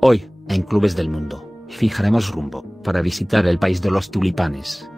Hoy, en Clubes del Mundo, fijaremos rumbo para visitar el país de los tulipanes.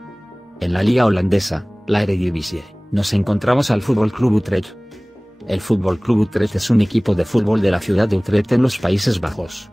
En la liga holandesa, la Eredivisie, nos encontramos al Fútbol Club Utrecht. El Fútbol Club Utrecht es un equipo de fútbol de la ciudad de Utrecht en los Países Bajos.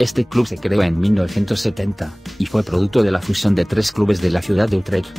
Este club se creó en 1970, y fue producto de la fusión de tres clubes de la ciudad de Utrecht.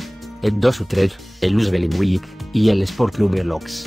El 2 Utrecht, el Usbelinwijk, y el Sport Club Velox.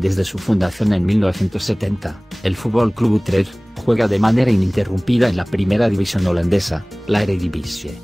Desde su fundación en 1970, el Fútbol Club Utrecht juega de manera ininterrumpida en la primera división holandesa, la Eredivisie.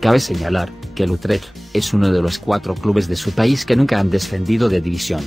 Cabe señalar, que el Utrecht, es uno de los cuatro clubes de su país que nunca han descendido de división.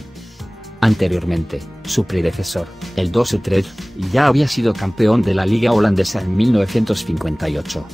Anteriormente, su predecesor, el 2 Utrecht, ya había sido campeón de la liga holandesa en 1958.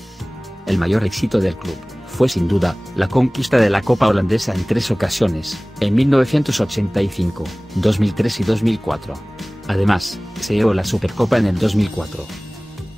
El mayor éxito del club, fue sin duda, la conquista de la Copa Holandesa en tres ocasiones, en 1985, 2003 y 2004. Además, se llevó la Supercopa en el 2004.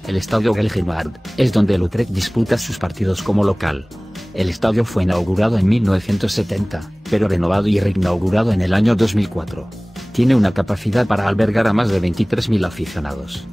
El estadio Gelgenwaard, es donde el Utrecht disputa sus partidos como local. El estadio fue inaugurado en 1970, pero renovado y reinaugurado en el año 2004. Tiene una capacidad para albergar a más de 23.000 aficionados.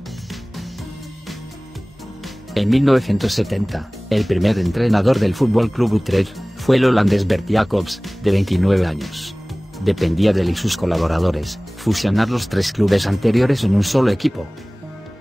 En 1970, el primer entrenador del Fútbol Club Utrecht, fue el holandés Bert Jacobs, de 29 años. Dependía de él y sus colaboradores, fusionar los tres clubes anteriores en un solo equipo.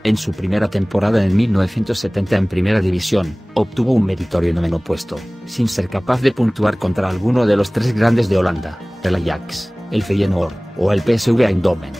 En su primera temporada en 1970 en Primera División, obtuvo un meritorio noveno puesto, sin ser capaz de puntuar contra alguno de los tres grandes de Holanda, el Ajax, el Feyenoord, o el PSV Eindhoven.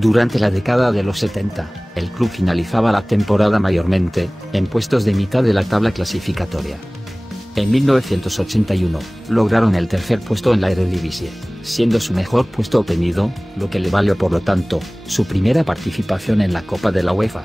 Durante la década de los 70, el club finalizaba la temporada mayormente, en puestos de mitad de la tabla clasificatoria. En 1981, lograron el tercer puesto en la Eredivisie, siendo su mejor puesto obtenido, lo que le valió por lo tanto, su primera participación en la Copa de la UEFA.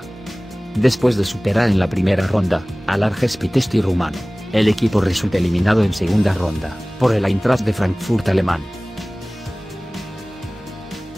Después de superar en la primera ronda, al Arges Pitesti rumano, el equipo resulta eliminado en segunda ronda, por el Eintracht de Frankfurt alemán.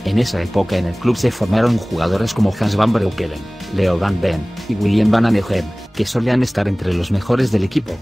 En esa época en el club se formaron jugadores como Hans van Breukelen, Leo van Ben, y William van Anegem, que solían estar entre los mejores del equipo.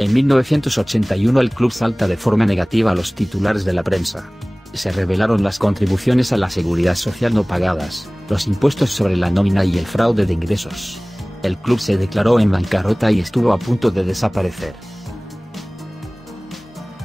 En 1981 el club salta de forma negativa a los titulares de la prensa. Se revelaron las contribuciones a la seguridad social no pagadas, los impuestos sobre la nómina y el fraude de ingresos. El club se declaró en bancarrota y estuvo a punto de desaparecer.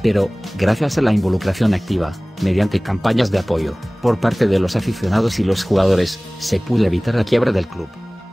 Pero, gracias a la involucración activa, mediante campañas de apoyo, por parte de los aficionados y los jugadores, se pudo evitar la quiebra del club.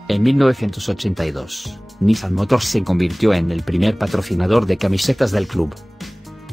En 1982, Nissan Motors se convirtió en el primer patrocinador de camisetas del club.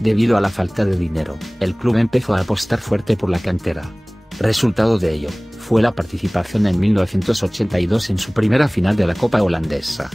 Debido a la falta de dinero, el club empezó a apostar fuerte por la cantera. Resultado de ello, fue la participación en 1982 en su primera final de la Copa Holandesa.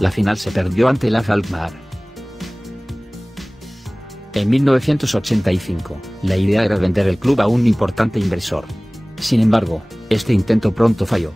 La final se perdió ante la Alkmaar. En 1985, la idea era vender el club a un importante inversor. Sin embargo, este intento pronto falló.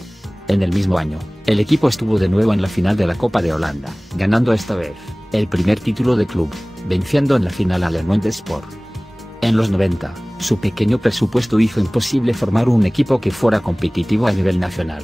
En el mismo año, el equipo estuvo de nuevo en la final de la Copa de Holanda, ganando esta vez, el primer título de club, venciendo en la final al Hermond Sport. En los 90, su pequeño presupuesto hizo imposible formar un equipo que fuera competitivo a nivel nacional.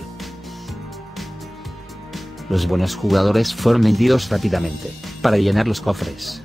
Los buenos jugadores fueron vendidos rápidamente, para llenar los cofres.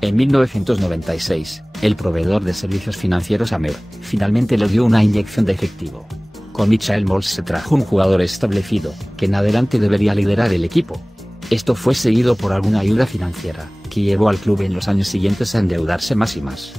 En 1996, el proveedor de servicios financieros Amer, finalmente le dio una inyección de efectivo. Con Michael Mols se trajo un jugador establecido, que en adelante debería liderar el equipo. Esto fue seguido por alguna ayuda financiera, que llevó al club en los años siguientes a endeudarse más y más.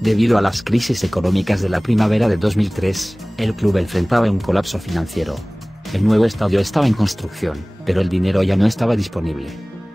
Debido a las crisis económicas de la primavera de 2003, el club enfrentaba un colapso financiero. El nuevo estadio estaba en construcción, pero el dinero ya no estaba disponible.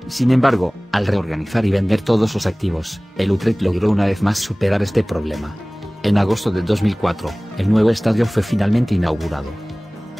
Sin embargo, al reorganizar y vender todos sus activos, el Utrecht logró una vez más superar este problema. En agosto de 2004, el nuevo estadio fue finalmente inaugurado.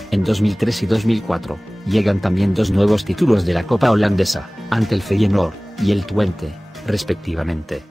En 2003 y 2004, llegan también dos nuevos títulos de la Copa Holandesa, ante el Feyenoord y el Twente, respectivamente.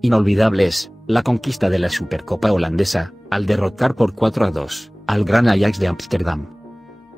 Inolvidable es, la conquista de la Supercopa Holandesa, al derrotar por 4 a 2, al Gran Ajax de Ámsterdam.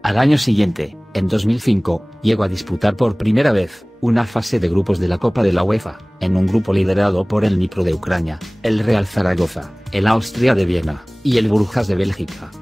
Al año siguiente, en 2005, llegó a disputar por primera vez, una fase de grupos de la Copa de la UEFA, en un grupo liderado por el Nipro de Ucrania, el Real Zaragoza, el Austria de Viena, y el Brujas de Bélgica.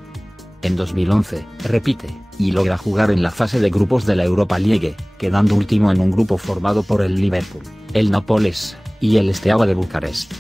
En 2011, repite, y logra jugar en la fase de grupos de la Europa League, quedando último en un grupo formado por el Liverpool, el Nápoles, y el Steaua de Bucarest.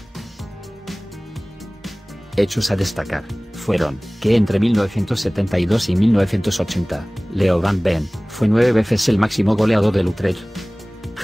Hechos a destacar fueron, que entre 1972 y 1980, Leo Van Ben, fue nueve veces el máximo goleador del Utrecht.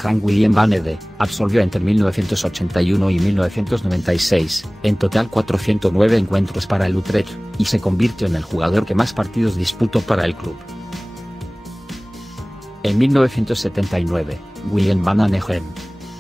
Han William Van Ede, absolvió entre 1981 y 1996, en total 409 encuentros para el Utrecht, y se convirtió en el jugador que más partidos disputó para el club. En 1979, William Van Anegem,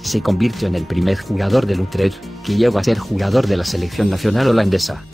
se convirtió en el primer jugador del Utrecht, que llegó a ser jugador de la selección nacional holandesa.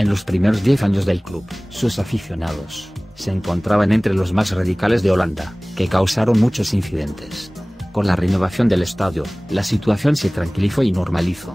En los primeros 10 años del club, sus aficionados, se encontraban entre los más radicales de Holanda, que causaron muchos incidentes. Con la renovación del estadio, la situación se tranquilizó y normalizó.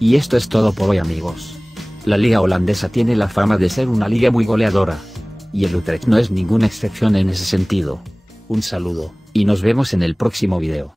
Y esto es todo por hoy amigos. La liga holandesa tiene la fama de ser una liga muy goleadora. Y el Utrecht no es ninguna excepción en ese sentido. Un saludo, y nos vemos en el próximo video.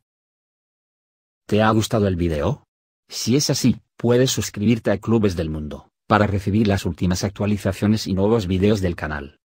¿Te ha gustado el video? Si es así, puedes suscribirte a Clubes del Mundo, para recibir las últimas actualizaciones y nuevos videos del canal.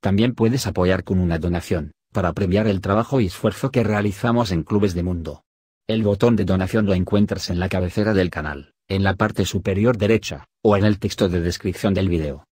También puedes apoyar con una donación, para premiar el trabajo y esfuerzo que realizamos en Clubes de Mundo. El botón de donación lo encuentras en la cabecera del canal, en la parte superior derecha, o en el texto de descripción del video.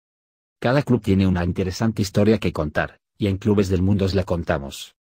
Cada club tiene una interesante historia que contar, y en Clubes del Mundo os la contamos.